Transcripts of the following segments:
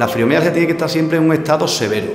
La fibromialgia tiene que estar siempre en un estado severo.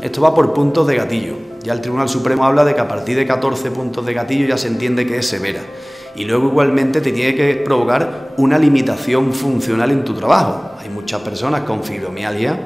Esto va por puntos de gatillo. Ya el Tribunal Supremo habla de que a partir de 14 puntos de gatillo ya se entiende que es severa. Y luego igualmente te tiene que provocar una limitación funcional en tu trabajo. Hay muchas personas con fibromialgia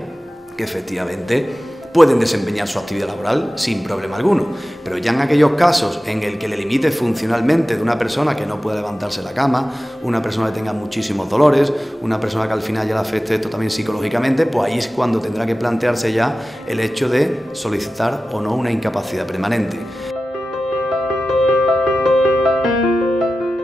que efectivamente pueden desempeñar su actividad laboral sin problema alguno. Pero ya en aquellos casos en el que le limite funcionalmente de una persona que no puede levantarse de la cama, una persona que tenga muchísimos dolores, una persona que al final ya le afecte esto también psicológicamente, pues ahí es cuando tendrá que plantearse ya el hecho de solicitar o no una incapacidad permanente.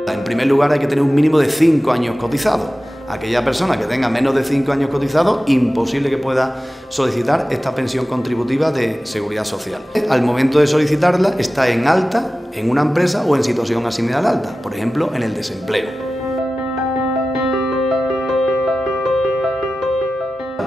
En primer lugar hay que tener un mínimo de 5 años cotizados aquella persona que tenga menos de 5 años cotizados, imposible que pueda solicitar esta pensión contributiva de seguridad social. Al momento de solicitarla está en alta en una empresa o en situación asimilada alta, por ejemplo, en el desempleo.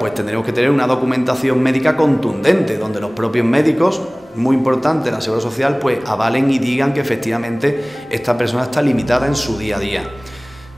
pues tendremos que tener una documentación médica contundente, donde los propios médicos, muy importante la Seguridad Social, pues avalen y digan que efectivamente esta persona está limitada en su día a día.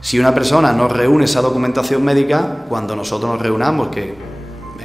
Si una persona no reúne esa documentación médica, cuando nosotros nos reunamos, que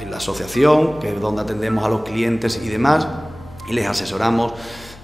en la asociación, que es donde atendemos a los clientes y demás, y les asesoramos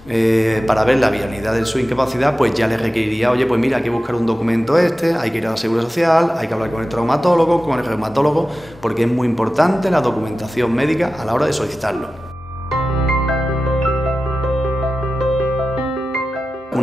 eh, para ver la viabilidad de su incapacidad, pues ya les requeriría, oye, pues mira, hay que buscar un documento este, hay que ir a la Seguridad Social, hay que hablar con el traumatólogo, con el reumatólogo, porque es muy importante la documentación médica a la hora de solicitarlo.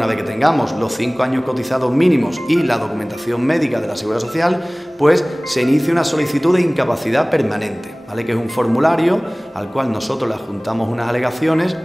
Una vez que tengamos los cinco años cotizados mínimos y la documentación médica de la Seguridad Social, pues se inicia una solicitud de incapacidad permanente, ¿vale? que es un formulario al cual nosotros le adjuntamos unas alegaciones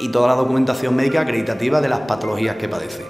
y toda la documentación médica acreditativa de las patologías que padece.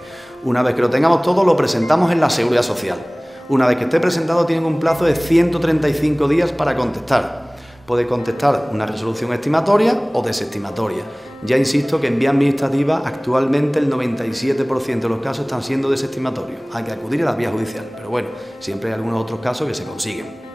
Una vez que lo tengamos todo, lo presentamos en la Seguridad Social. Una vez que esté presentado, tienen un plazo de 135 días para contestar puede contestar una resolución estimatoria o desestimatoria. Ya insisto que en vía administrativa actualmente el 97% de los casos están siendo desestimatorios. Hay que acudir a la vía judicial, pero bueno, siempre hay algunos otros casos que se consiguen.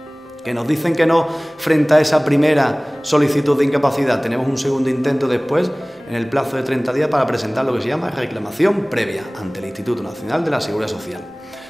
Que nos dicen que no frente a esa primera solicitud de incapacidad, tenemos un segundo intento después, en el plazo de 30 días, para presentar lo que se llama reclamación previa ante el Instituto Nacional de la Seguridad Social.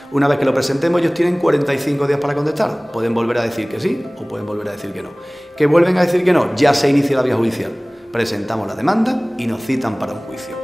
Una vez que lo presentemos, ellos tienen 45 días para contestar. Pueden volver a decir que sí o pueden volver a decir que no. Que vuelven a decir que no, ya se inicia la vía judicial. Presentamos la demanda y nos citan para un juicio.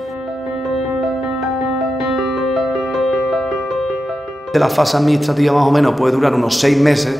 La fase administrativa más o menos puede durar unos seis meses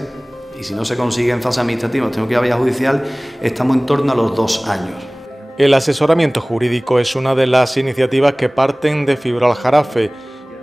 y si no se consigue en fase administrativa, tengo que ir a vía judicial, estamos en torno a los dos años. El asesoramiento jurídico es una de las iniciativas que parten de Fibral Jarafe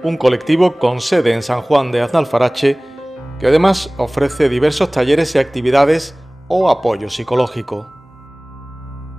un colectivo con sede en San Juan de Aznalfarache, que además ofrece diversos talleres y actividades o apoyo psicológico.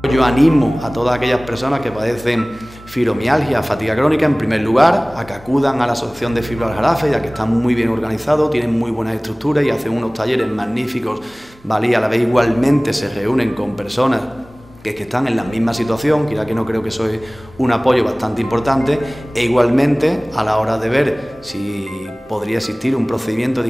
Yo animo a todas aquellas personas que padecen fibromialgia, fatiga crónica, en primer lugar, a que acudan a la Asociación de Fibro Jarafe, ya que están muy bien organizados, tienen muy buenas estructuras y hacen unos talleres magníficos, ¿vale? Y a la vez igualmente se reúnen con personas que, están en la misma situación, que ya que no creo que eso es un apoyo bastante importante, e igualmente a la hora de ver si podría existir un procedimiento de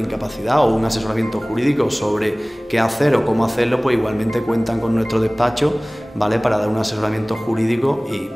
incapacidad o un asesoramiento jurídico sobre qué hacer o cómo hacerlo, pues igualmente cuentan con nuestro despacho, ¿vale? Para dar un asesoramiento jurídico y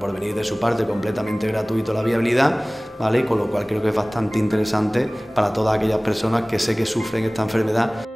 por venir de su parte completamente gratuito la viabilidad, ¿vale? Con lo cual creo que es bastante interesante para todas aquellas personas que sé que sufren esta enfermedad.